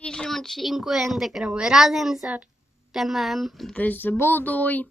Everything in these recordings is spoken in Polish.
W dzisiejszym odcinku będę grał razem z Artemem w Zbuduj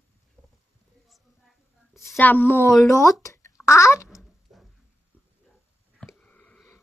samolot, a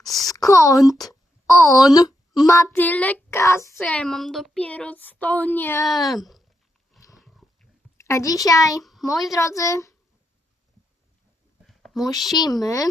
skąd on ma tyle kasy? Mam dopiero 100 nie. A dzisiaj, moi drodzy, musimy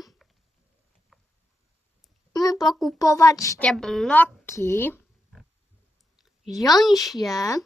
my pokupować te bloki, wziąć je,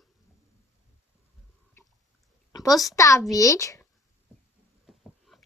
postawić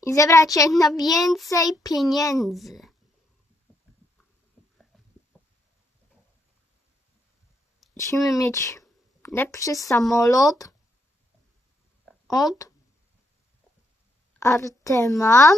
i zebrać jak na więcej pieniędzy. Musimy mieć lepszy samolot od Artema.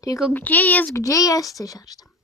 Tylko gdzie jest, gdzie jesteś, Artem?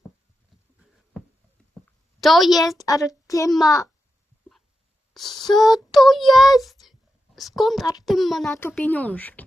To jest Artema. Co to jest? Skąd Artem ma na to pieniążki?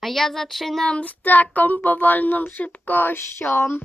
A ja zaczynam z taką powolną szybkością.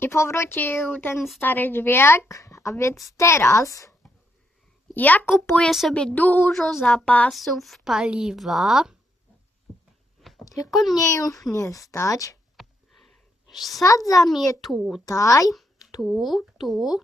I powrócił ten stary dźwięk, a więc teraz ja kupuję sobie dużo zapasów paliwa. Tylko mnie już nie stać. Wsadzam je tutaj, tu, tu.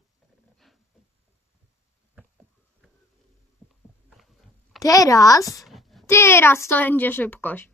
Teraz, teraz to będzie szybkość.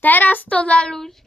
Teraz to dla ludzi.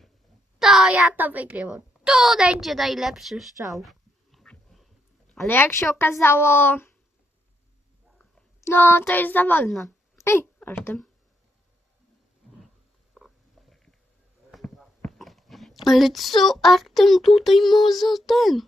To ja to wygrywam. Tu będzie najlepszy strzał. Ale jak się okazało, no to jest za wolno. Ej, Artem. Ale co Artem tutaj ma za ten?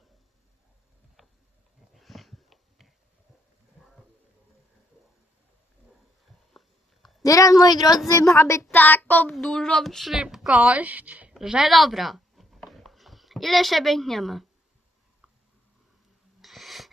Teraz, moi drodzy, mamy taką dużą szybkość, że dobra. Ile się biegniemy?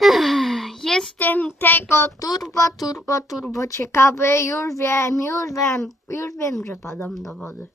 Ech, Jestem tego turbo, turbo, turbo ciekawy. Już wiem, już wiem, już wiem, że padam do wody.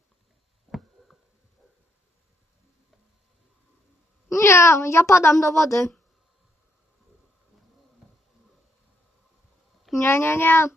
Nie, ja padam do wody. Nie, nie, nie.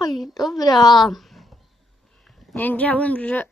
Oj, dobra. Nie wiedziałem, że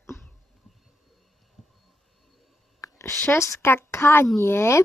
przeskakanie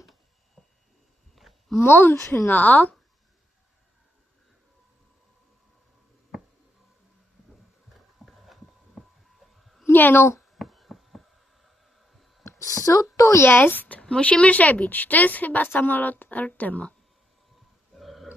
można Nie no. Co to jest? Musimy przebić. To jest chyba samolot Artema.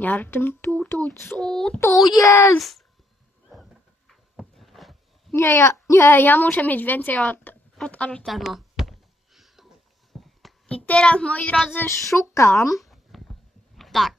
Nie Artem tutaj. Co to jest? Nie, ja, nie, ja muszę mieć więcej od, od Artema. I teraz, moi drodzy, szukam. Tak.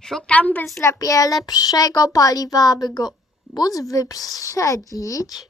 Szukam bez lepiej lepszego paliwa, aby go móc wyprzedzić.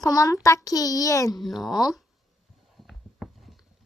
Tylko mam takie jedno.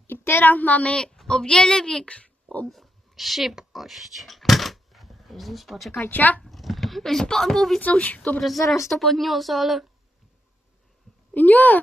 I teraz mamy o wiele większą szybkość. Jezus, poczekajcie. Pan mówi coś. Dobra, zaraz to podniosę, ale... Nie.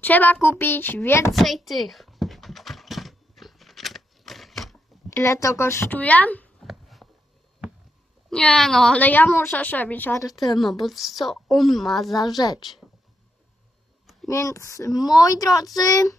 Trzeba kupić więcej tych. Ile to kosztuje? Nie no, ale ja muszę przebić Artema, bo co on ma za rzecz? Więc moi drodzy,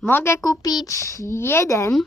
mogę kupić jeden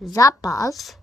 zapas,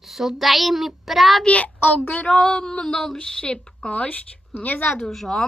co daje mi prawie ogromną szybkość, nie za dużą.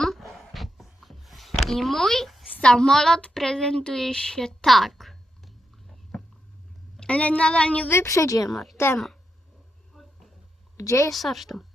I mój samolot prezentuje się tak. Ale nadal nie wyprzedziłem Artema. Gdzie jest Artem?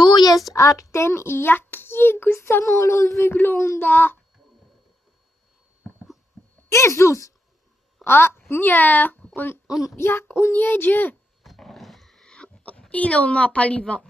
Tu jest Artem i jak jego samolot wygląda. Jezus! A nie! On, on, jak on jedzie? Ile on ma paliwa?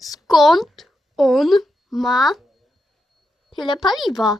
Skąd on ma tyle paliwa?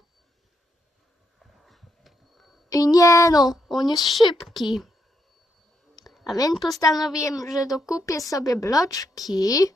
I nie no, on jest szybki. A więc postanowiłem, że dokupię sobie bloczki.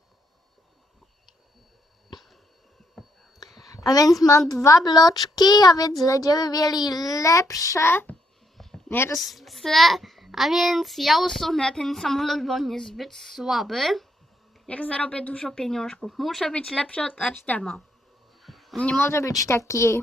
A więc mam dwa bloczki, a więc będziemy mieli lepsze miejsce. A więc ja usunę ten samolot, bo on jest zbyt słaby. Jak zarobię dużo pieniążków. Muszę być lepszy od Artema. On nie może być taki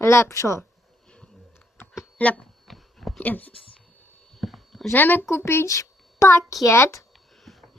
lepszy. Lep... Jezus. Możemy kupić pakiet.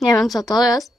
Nie wiem co to jest.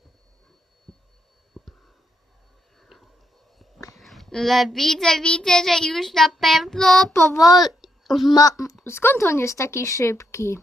Ale widzę, widzę, że już na pewno powoli. Ma... Skąd on jest taki szybki?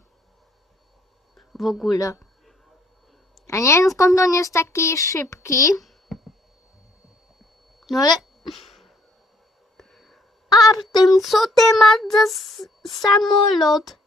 W ogóle. A nie wiem skąd on jest taki szybki. No ale. Artem, co ty masz za samolot?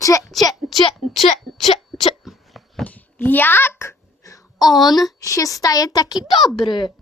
Cze, cze, cze, cze, cze. Jak on się staje taki dobry?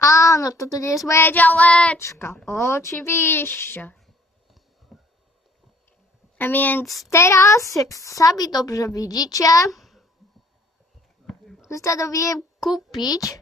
A, no to to nie jest moja działeczka. Oczywiście. A więc teraz, jak sami dobrze widzicie, postanowiłem kupić.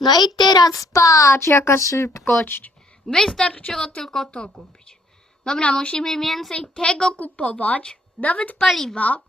No i teraz patrz, jaka szybkość. Wystarczyło tylko to kupić. Dobra, musimy więcej tego kupować, nawet paliwa,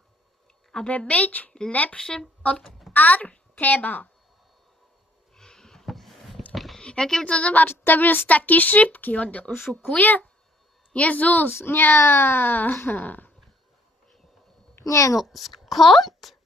aby być lepszym od Artema. Jakim to zobacz, tam jest taki szybki, on oszukuje? Jezus, nie. Nie no, skąd?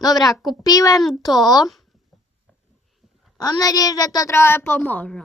Dobra, kupiłem to. Mam nadzieję, że to trochę pomoże.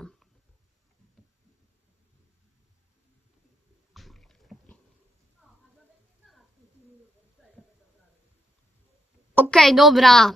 Okej, dobra.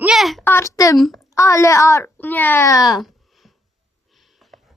Nie, Artem, ale Ar... Nie.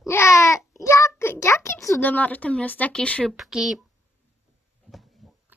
Nie, jak, jakim cudem Artem jest taki szybki?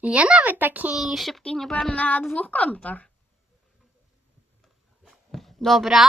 Ja nawet taki szybki nie byłem na dwóch kontach. Dobra.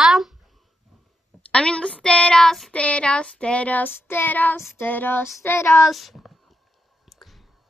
A więc teraz, teraz, teraz, teraz, teraz, teraz.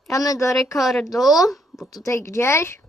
Jamy do rekordu, bo tutaj gdzieś.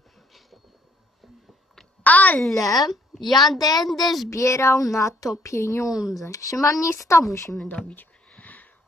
Ale ja będę zbierał na to pieniądze. Przynajmniej 100 musimy dobić.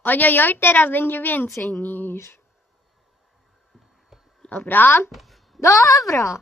Ojojoj, teraz będzie więcej niż. Dobra. Dobra.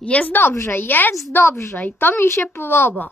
Jest dobrze, jest dobrze i to mi się podoba.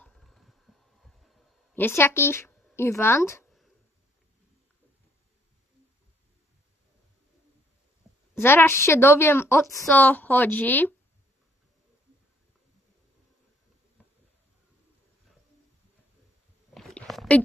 Jest jakiś event? Zaraz się dowiem o co chodzi.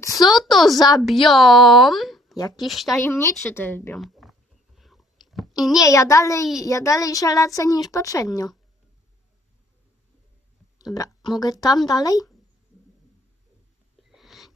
Co to za biom? Jakiś tajemniczy jest biom. I nie, ja dalej, ja dalej lecę niż poprzednio. Dobra, mogę tam dalej?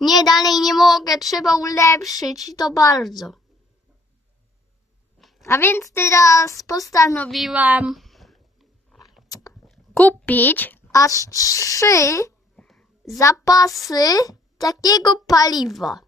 Nie, dalej nie mogę, trzeba ulepszyć i to bardzo. A więc teraz postanowiłam kupić aż trzy zapasy takiego paliwa.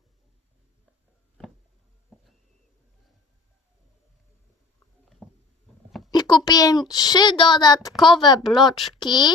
I kupiłem trzy dodatkowe bloczki.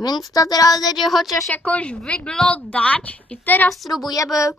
Więc to teraz będzie chociaż jakoś wyglądać. I teraz spróbujemy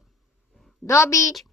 dobić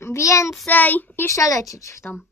więcej i przelecieć tam.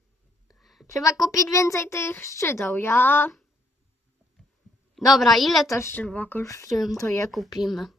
Trzeba kupić więcej tych szczydeł. Ja. Dobra, ile te szczytła kosztują, to je kupimy.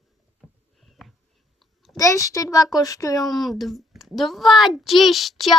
Te szczytła kosztują dw- 20.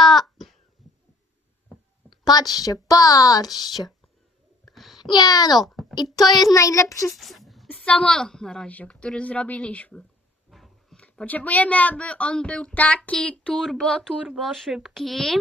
Patrzcie, patrzcie. Nie no, i to jest najlepszy samolot na razie, który zrobiliśmy. Potrzebujemy, aby on był taki turbo, turbo szybki.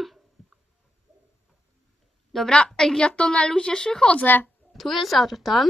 Dobra, ja to na luzie przychodzę. Tu jest Artan.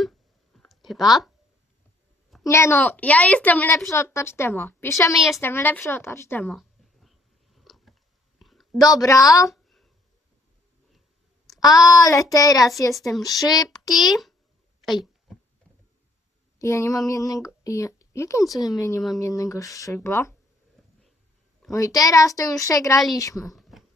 Chyba. Nie no, ja jestem lepszy od Artema. Piszemy, jestem lepszy od Artema. Dobra. Ale teraz jestem szybki. Ej. Ja nie mam jednego. Ja, jakim cudem ja nie mam jednego szybła? No i teraz to już przegraliśmy.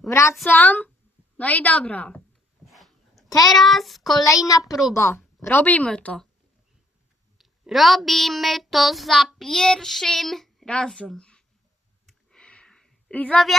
Wracam. No i dobra. Teraz kolejna próba. Robimy to. Robimy to za pierwszym razem. Widzowie,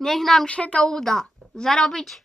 niech nam się to uda. Zarobić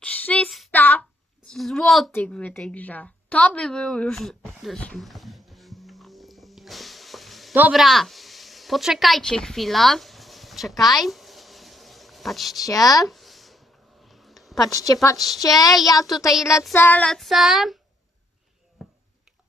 300 złotych w tej grze. To by był już... Dobra, poczekajcie chwilę. Czekaj. Patrzcie. Patrzcie, patrzcie. Ja tutaj lecę, lecę.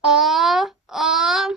O, o.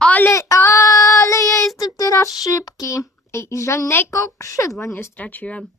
Ale, ale ja jestem teraz szybki. Ej, i żadnego krzydła nie straciłem.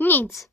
Nic.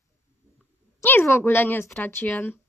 Nic w ogóle nie straciłem.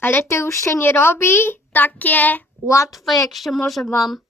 Ale to już się nie robi takie łatwe, jak się może wam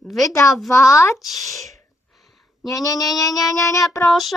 wydawać. Nie, nie, nie, nie, nie, nie, nie, proszę.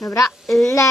Dobra, lecę.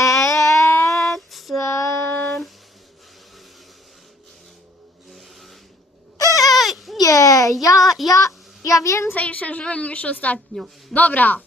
Nie, ja, ja, ja więcej przeżyłem niż ostatnio. Dobra.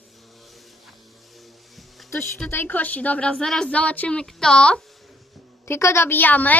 Ktoś tutaj kości. Dobra, zaraz zobaczymy kto. Tylko dobijamy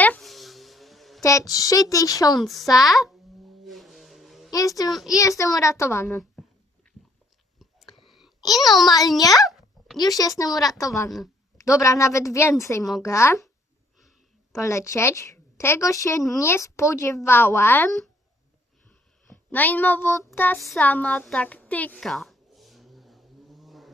te trzy tysiące. Jestem, jestem uratowany. I normalnie już jestem uratowany. Dobra, nawet więcej mogę polecieć. Tego się nie spodziewałem. No i znowu ta sama taktyka.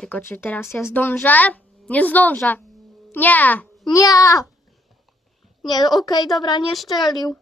Tylko czy teraz ja zdążę? Nie zdążę. Nie, nie. Nie, okej, dobra, nie szczelił.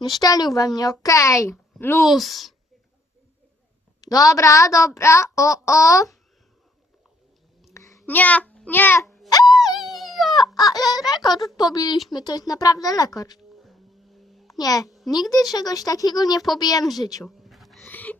Nie szczelił we mnie, okej. Luz. Dobra, dobra, o, o. Nie, nie. Ej, ale rekord pobiliśmy, to jest naprawdę rekord. Nie, nigdy czegoś takiego nie pobiłem w życiu.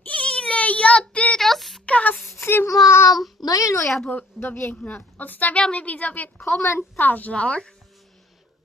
Ile ja teraz kasy mam? No ilu ja dobiegnę? Odstawiamy widzowie w komentarzach.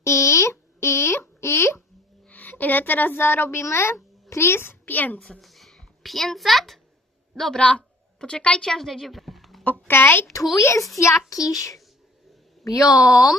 I, i, i. Ile teraz zarobimy? Please 500. 500? Dobra, poczekajcie aż dojdzie. Okej, tu jest jakiś biom.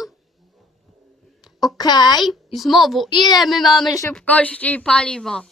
Okej, i znowu, ile my mamy szybkości i paliwa?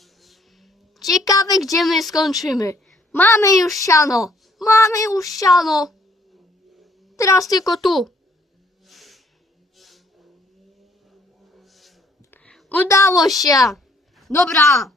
Ciekawe, gdzie my skończymy. Mamy już siano. Mamy już siano. Teraz tylko tu. Udało się. Dobra.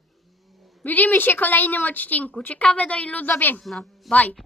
Widzimy się w kolejnym odcinku. Ciekawe do ilu dobiegnę. Bye.